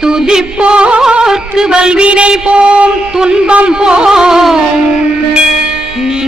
துதிப்போர்க்கு வல்வினை போம் துன்பம் போம்.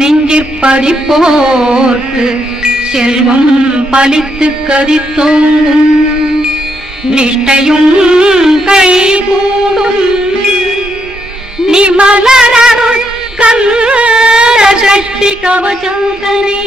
நெஞ்சிற்பதிப்போர்க்கு செல்வம் பலித்து கதித்தோங்கும் நிஷ்டையும் கைகூடும். நிமலரருள் கந்த சக்தி கவச்சந்தனை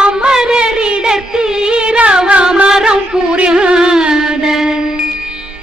அமரரிடத்தீரவமரம் புரியாத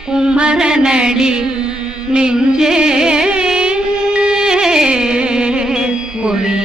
குமரனடி நெஞ்சே பொறி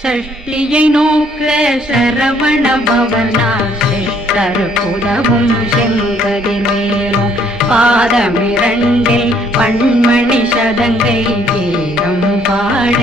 சஷ்டியை நோக்க சரவண பவனா சிஷ்டர் புதவும் செங்கதி மேலும் பாதமிரண்டில் பண்மணி சதங்கை கீதம் பாட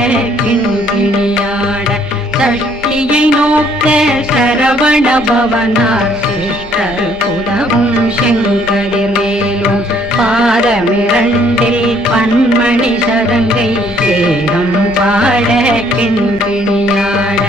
சரவண பவனா சிஷ்டர் புதவும் செங்கதி மேலும் பாதமிரண்டில் பன்மணி சரங்கை கேடம் பாட கிண்பிணியாட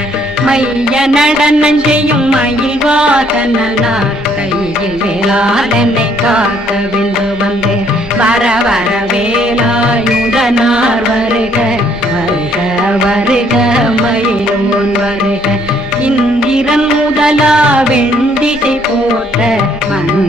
மைய நடனஞ்செய்யும் மயில் வாதனார் கையில் வேளாளனை காக்க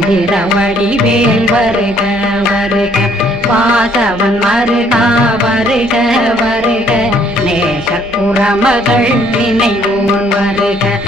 மந்திர வடிவேல் வருக வருக. வாசவன் மருகா வருக வருக. நேசக்குறமகள் நினைவோன் வருக.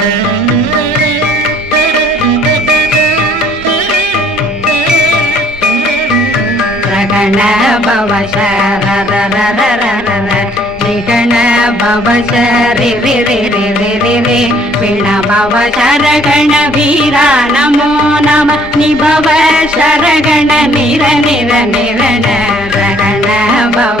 நிர நிர நிரண ரகண பவ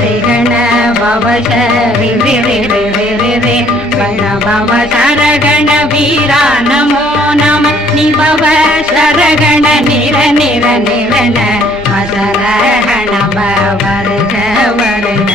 ரிகண பவ சரி பவ சரகண வீரா நமோ நம. நிபவ சரகண நிர நிர நிரண மசரகண வருக வருக.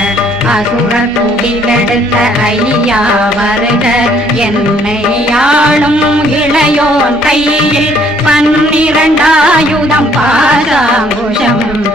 அசுர குடிகெடுத்த ஐயா வருக. என்னை ஆளும் இளையோன் கையில் பன்னிரண்டாயுதம் பாசாங்குஷம்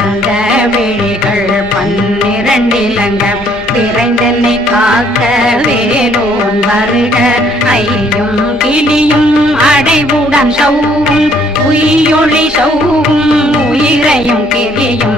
அந்த விழிகள் பன்னிரண்டிலங்க. விரைந்தனை காக்க வேலோன் வருக. ஐயும் கிளியும் அடைவுடன் சௌவும். உயிரொளி சௌவும். உயிரையும் கிளியும்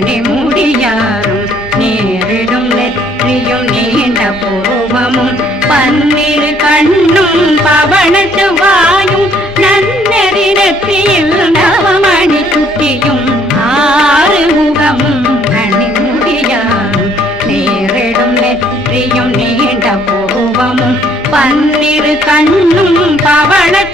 மணி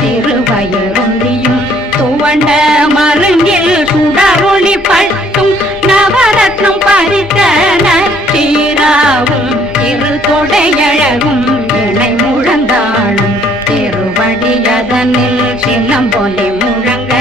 திருவயருந்தியும் துவண்ட மருங்கில் சுடரொளி பட்டும் நவரத்னம் பறித்த நச்சீராவும் திரு தொடையழகும் இணை முழந்தாளும் திருவடியதனில் சின்னம் போலே முழங்க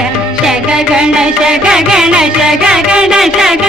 சககண சககண சககண சக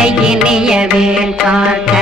மாலை இனிய வேல் காக்க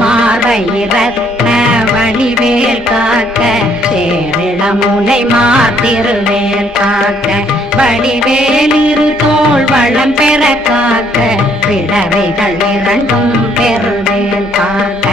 மார்பயிரத்த வழிவேல் காக்க சேரிளமுனை மாத்திருவேல் காக்க வடிவேலிரு தோல் வளம் பெற காக்க பிறவைகள் இரண்டும் பெருவேல் காக்க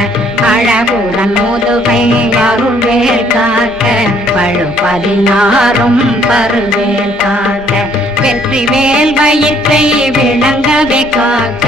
அழகுடன் முதுகை அருள்வேல் காக்க பழுப்பதினாரும் பருவேல் காக்க. வெற்றி வேல் வயிற்றை விளங்கவே காக்க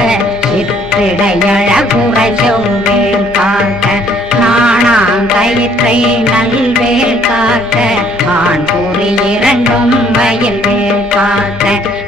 இத்திடையழகுறையும் வேல் காக்க நாணாம் கயிற்றை நல்வேல் காக்க ஆண் கூறி இரண்டும் வயல் வேல் காக்க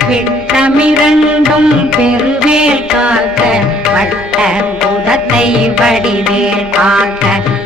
விட்டமிரண்டும் பெருவேல் காக்க வட்ட புதத்தை வடிவேல் காக்க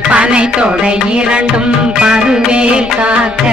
பனை தொடை இரண்டும் பருவேல் காக்க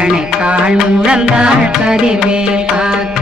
அணைக்கால் முழந்தாள் கதிர்வேல் காக்க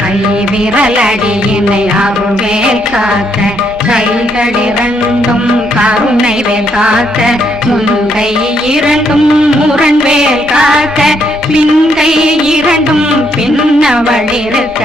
கை விரலடியினை அருள்வேல் காக்க. கைகளிரண்டும் கருணை வேல் காக்க. முன்கை இரண்டும் முரண்வேல் காக்க. பின்கை இரண்டும் பின்னவள் இருக்க.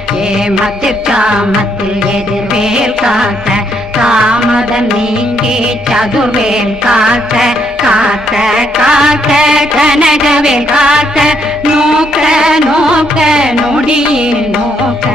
மத்திற்காமத்தில் எதிர்வேல் காத்த காமதம் நீங்கி சதுர்வேல் காத்த காத்த காத்த கனகவேல் காத்த நோக்க நோக்க நொடியில் நோக்க.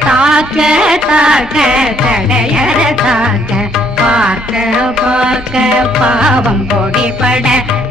தாக்க தாக்க பார்க்க பாவம் பொடிபட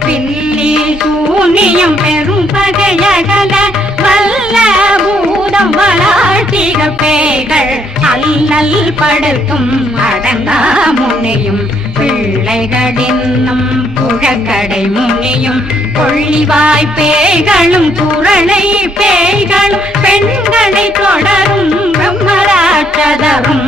பின்னி சூனியம் பெரும் பகையகல வல்ல பூதம் வளாழ்த்திக பேய்கள் அல்லல் படுத்தும் அடங்கா முனையும். பிள்ளைகளின்னும் புழக்கடை முழக்கடை முனியும் கொள்ளிவாய் பேய்களும் குரளை பேய்களும் பெண்களை தொடரும் பிரம்மராட்சதரும்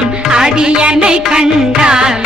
அடியனை கண்டால்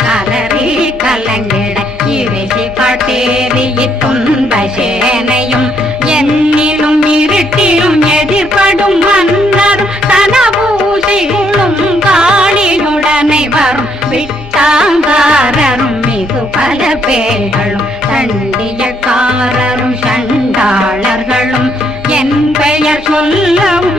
சேனையும்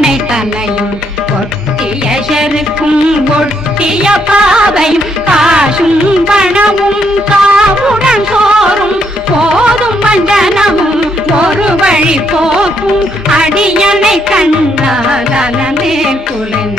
வஞ்சனை தன்னையும் ஒட்டிய செருக்கும் ஒட்டிய பாவையும் காசும் பணமும் காவுடன் சோறும் போதும் வஞ்சனமும் ஒரு வழி போக்கும் அடியனை கண்டாலே குளிர்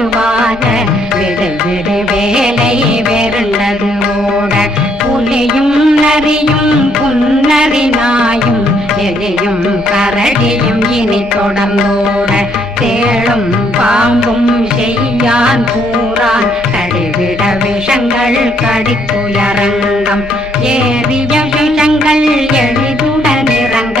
விஷங்கள் கடித்துயரங்கம். ஏறிய விஷங்கள் எளிதுடன் இறங்க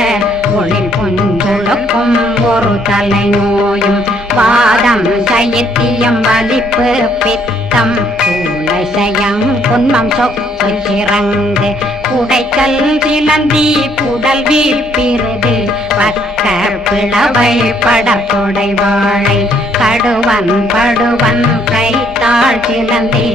ஒளி பொஞ்சொழுக்கும் ஒரு தலை நோயும் வாதம் சைத்தியம் வலிப்பு பித்தம் சூளைசயம் புன்மம் சொக்கு சிறந்து. குடைக்கல் சிலந்தி புடல் வீழ்பிறது பட்ட பிளவை படத்தொடை வாழை கடுவன் படுவன் கைத்தாள் சிலந்தி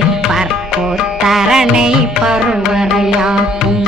பற்போத்தரணை பருவரையாகும்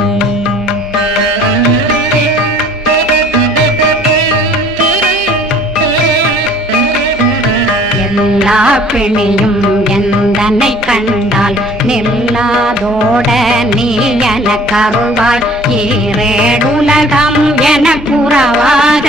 எல்லா பிணியும் எந்தனை கண்டால் நில்லாதோட நீ என கருவாய் ஈரேடுலகம் என குறவாத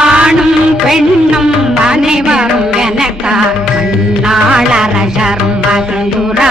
ஆணும் பெண்ணும் அனைவரும்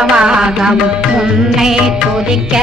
மகிழ்ந்துறவாகவும் உன்னை துதிக்க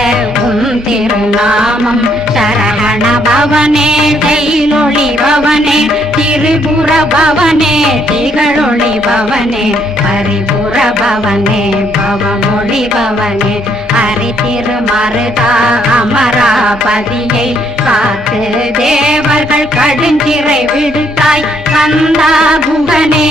உன் திருநாமம். சரவண பவனே தைலொளி பவனே திரிபுர பவனே திகழொளி பவனே பரிபுர பவனே பவமொழி பவனே. ஹரி திருமருதா அமராபதியை காத்து தேவர்கள் கடுஞ்சிறை விடுத்தாய். கந்தா புகனே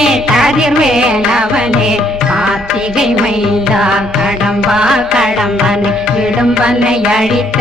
ததிர்வேலவனே கார்த்திகை மைந்தான் கடம்பா கடம்பன் இடும்பனை அழித்த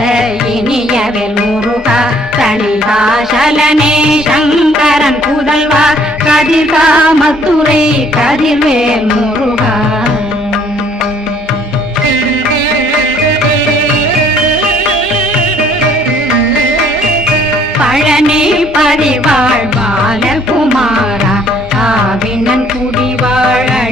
இனியவில் முருகா. தனிகாசலனே சங்கரன் புதல்வா கதிர்கா கதிர்காமத்துறை கதிர்வேல் முருகா.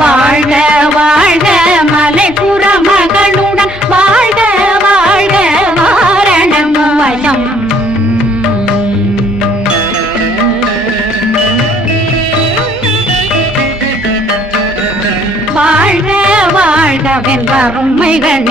வாழ வாழ மலைபுற மகளுடன் வாழ வாழ வாரணம் வயம் வாழ வாழவன் வறுமைகள்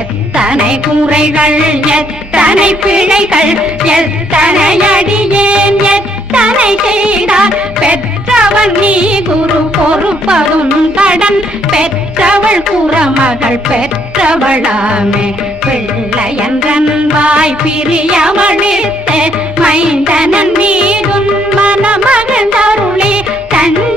எத்தனை குறைகள் எத்தனை பிழைகள் எத்தனை அடியேன் எத்தனை செய்தார் பெற்ற பெற்றவன் நீ குரு பொறுப்பதும் கடன். பெற்றவள் குறமகள் பெற்றவளாமே. பிள்ளையன்றன்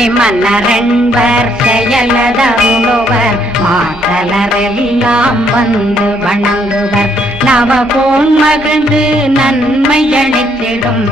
திசை மன்னரென்பர் செயலதருளுவர் மாற்றலரெல்லாம் வந்து வணங்குவர். நவ நவபோன் மகிழ்ந்து நன்மை அளித்திடும்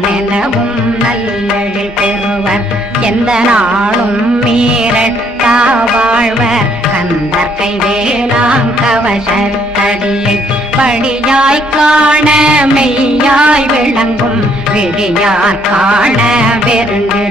நிலவும் நல்லெழில் பெறுவர். எந்த நாளும் மீறட்டா வாழ்வர். கந்தற்கை வேளாங் கவசத்தடியை படியாய் காண மெய்யாய் விளங்கும். விழியார் காண வெருண்டிடும்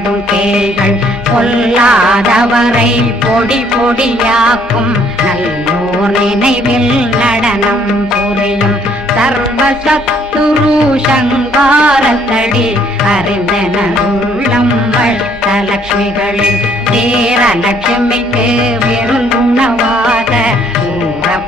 கேள்கள் பொல்லாதவரை பொடி பொடியாக்கும் நல்லோர் நினைவில் நடனம் புரியும் சர்வசத்துரு சங்காரத்தடி அறிந்தனருள்ளம் வட்டலட்சுமிகளில் தேரலட்சுமிக்கு விருந்துணவாத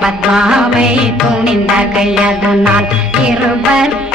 பத்மாவை துணிந்த கையதனால்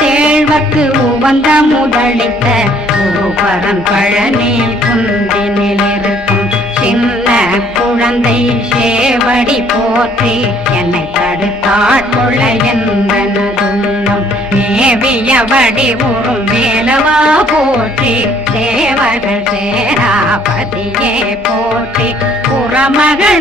இருபத்தேழ்வர்க்கு உவந்த முதலித்த குருபரன் பழனி குந்தினில் இருக்கும் சின்ன குழந்தை சேவடி போற்றி என்னை தடுத்தாட்கொள்ள என்பனதுள்ளம் மேவியபடி உறும் மேலவா போற்றி தேவர்கள் சேராபதியே போற்றி. புறமகள்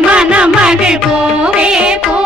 மணமகள் கோவே போ